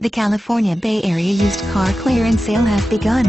The California Bay Area used car clearance sale has begun.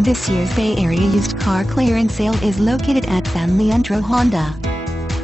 This year's Bay Area used car clearance sale is located at San Leandro Honda.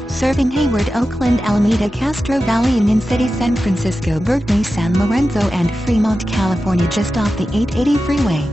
Serving Hayward, Oakland, Alameda, Castro Valley, Union City, San Francisco, Berkeley, San Lorenzo and Fremont, California just off the 880 freeway.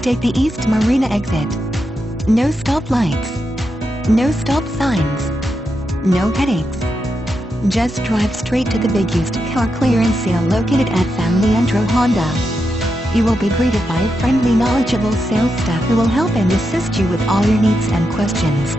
Take the East Marina exit. No stop lights. No stop signs. No headaches. Just drive straight to the big used car clearance sale located at San Leandro Honda. You will be greeted by a friendly knowledgeable sales staff who will help and assist you with all your needs and questions.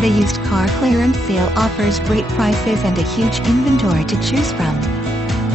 The used car clearance sale offers great prices and a huge inventory to choose from.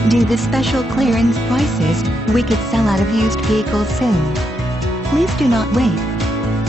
Due to special clearance prices, we could sell out of used vehicles soon. Please do not wait.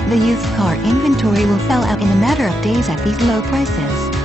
The used car inventory will sell out in a matter of days at these low prices.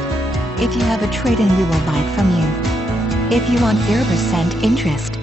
If you have a trade-in we will buy it from you. If you want 0% interest,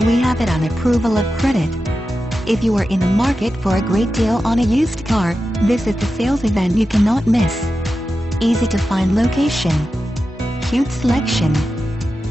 we have it on approval of credit. If you are in the market for a great deal on a used car, this is the sales event you cannot miss. Easy to find location. Huge selection.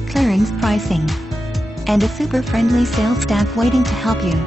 Clearance pricing. And a super friendly sales staff waiting to help you.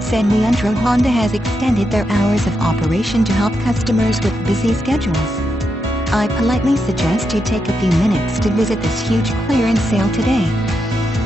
San Leandro Honda has extended their hours of operation to help customers with busy schedules. I politely suggest you take a few minutes to visit this huge clearance sale today.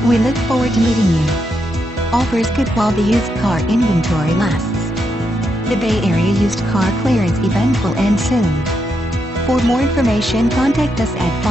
We look forward to meeting you. Offers good while the used car inventory lasts. The Bay Area used car clearance event will end soon. For more information contact us at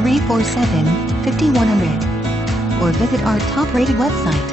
510-347-5100 or visit our top-rated website.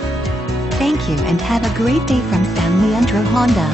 Thank you and have a great day from San Leandro Honda.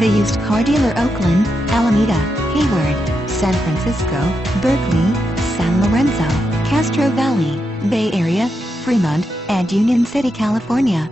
The used car dealer Oakland, Alameda, Hayward, San Francisco, Berkeley, San Lorenzo, Castro Valley, Bay Area, Fremont, and Union City, California.